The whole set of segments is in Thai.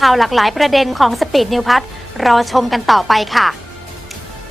ข่าวหลากหลายประเด็นของสปีดนิวพัทรอชมกันต่อไปค่ะ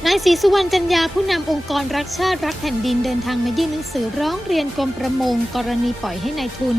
นายศรีสุวรรณจันยาผู้นำองค์กรรักชาติรักแผ่นดินเดินทางมายื่นหนังสือร้องเรียนกรมประมง กรณีปล่อยให้ในายทุน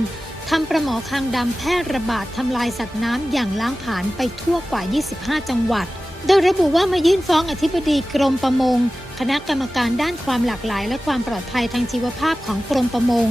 ทำประหมอคางดำแพร่ระบาดทำลายสัตว์น้ำอย่างล้างผลาญไปทั่วกว่า 25 จังหวัด โดยระบุว่ามายื่นฟ้องอธิบดีกรมประมง คณะกรรมการด้านความหลากหลาย และความปลอดภัยทางชีวภาพของกรมประมง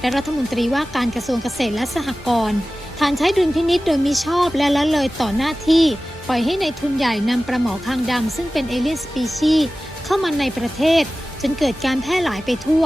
และรัฐมนตรีว่าการกระทรวงเกษตรและสหกรณ์ ฐานใช้ดุลพินิษโดยมิชอบและละเลยต่อหน้าที่ ปล่อยให้ในายทุนใหญ่นำปลาหมอคางดำซึ่งเป็นเอเลี่ยนสปีชีส์เข้ามาในประเทศ จนเกิดการแพร่หลายไปทั่ว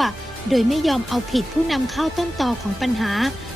โดยไม่ยอมเอาผิดผู้นำเข้าต้นตอของปัญหา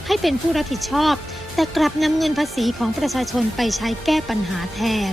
ให้เป็นผู้รับผิดชอบ แต่กลับนำเงินภาษีของประชาชนไปใช้แก้ปัญหาแทน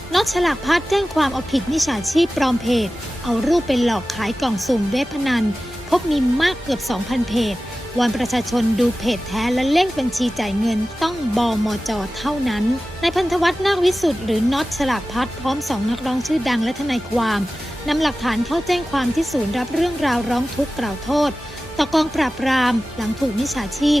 นอกฉลากพัดแจ้งความเอาผิดมิจฉาชีพปลอมเพจ เอารูปเป็นหลอกขายกล่องสุ่มเว็บพนัน พบมีมากเกือบ 2,000 เพจ วันประชาชนดูเพจแท้และเลขบัญชีจ่ายเงินต้องบอมจเท่านั้นนายพันธวัฒน์นาควิสุทธ์หรือน็อตฉลากพัดพร้อมสองนักร้องชื่อดังและทนายความนำหลักฐานเข้าแจ้งความที่ศูนย์รับเรื่องราวร้องทุกข์กล่าวโทษ ต่อกองปราบปรามหลังถูกมิจฉาชีพ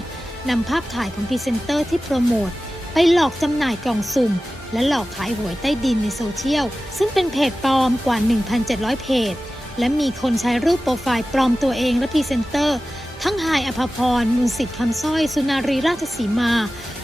นำภาพถ่ายของพรีเซนเตอร์ที่โปรโมทไปหลอกจำหน่ายกล่องสุ่ม และหลอกขายหวยใต้ดินในโซเชียล ซึ่งเป็นเพจปลอมกว่า 1,700 เพจ และมีคนใช้รูปโปรไฟล์ปลอมตัวเองและพรีเซนเตอร์ ทั้งไฮายอภพร มูลสิทธิ์คำสร้อย สุนารีราชสีมา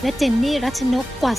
และเจนนี่รัชนกกว่า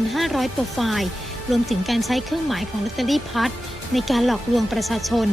4,500 โปรไฟล์ รวมถึงการใช้เครื่องหมายของลอตเตอรี่พัดในการหลอกลวงประชาชน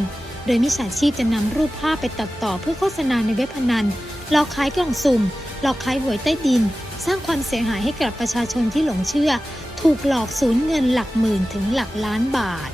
โดยมิจฉาชีพจะนำรูปภาพไปตัดต่อเพื่อโฆษณาในเว็บพนัน หลอกขายกล่องสุ่ม หลอกขายหวยใต้ดิน สร้างความเสียหายให้กับประชาชนที่หลงเชื่อ ถูกหลอกสูญเงินหลักหมื่นถึงหลักล้านบาท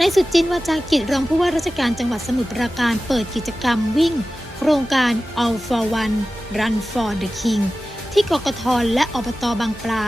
นายสุจินวาจากิจรองผู้ว่าราชการจังหวัดสมุทรปราการเปิดกิจกรรมวิ่ง โครงการ All for One Run for the King ที่กกทและอบตบางปลา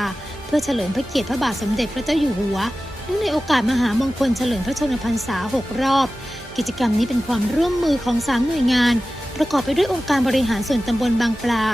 เพื่อเฉลิมพระเกียรติพระบาทสมเด็จพระเจ้าอยู่หัวเนื่องในโอกาสมหามงคลเฉลิมพระชนมพรรษา 6 รอบ กิจกรรมนี้เป็นความร่วมมือของ 3 หน่วยงาน ประกอบไปด้วยองค์การบริหารส่วนตำบลบางปลา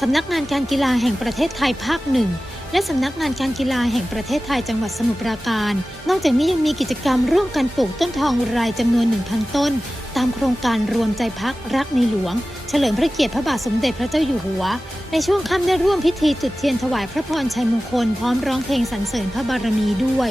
สำนักงานการกีฬาแห่งประเทศไทยภาคหนึ่ง และสำนักงานการกีฬาแห่งประเทศไทยจังหวัดสมุทรปราการ นอกจากนี้ยังมีกิจกรรมร่วมกันปลูกต้นทองรายจำนวน 1,000 ต้น ตามโครงการรวมใจพักรักในหลวง เฉลิมพระเกียรติพระบาทสมเด็จพระเจ้าอยู่หัว ในช่วงค่ำได้ร่วมพิธีจุดเทียนถวายพระพรชัยมงคลพร้อมร้องเพลงสรรเสริญพระบารมีด้วย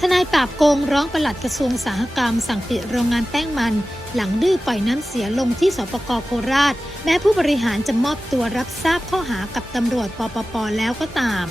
ทนายปราบโกงร้องปลัดกระทรวงอุตสาหกรรม สั่งปิดโรงงานแป้งมัน หลังดื้อปล่อยน้ำเสียลงที่สปกโคราช แม้ผู้บริหารจะมอบตัวรับทราบข้อหากับตำรวจปปปแล้วก็ตาม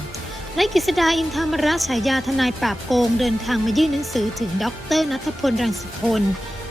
นายกฤษดาอินทามราฉายาทนายปราบโกงเดินทางมายื่นหนังสือถึงดรนัทพลรังสิพล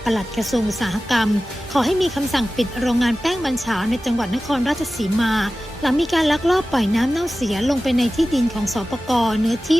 ปลัดกระทรวงอุตสาหกรรม ขอให้มีคำสั่งปิดโรงงานแป้งบัญชาในจังหวัดนครราชสีมา หลังมีการลักลอบปล่อยน้ำเน่าเสียลงไปในที่ดินของสปกเนื้อที่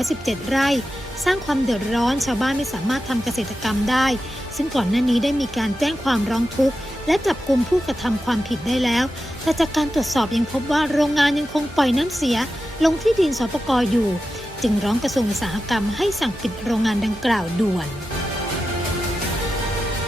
617 ไร่ สร้างความเดือดร้อนชาวบ้านไม่สามารถทำเกษตรกรรมได้ ซึ่งก่อนหน้านี้ได้มีการแจ้งความร้องทุกข์และจับกลุ่มผู้กระทำความผิดได้แล้ว แต่จากการตรวจสอบยังพบว่าโรงงานยังคงปล่อยน้ำเสีย ลงที่ดินสปกอยู่ จึงร้องกระทรวงอุตสาหกรรมให้สั่งปิดโรงงานดังกล่าวด่วน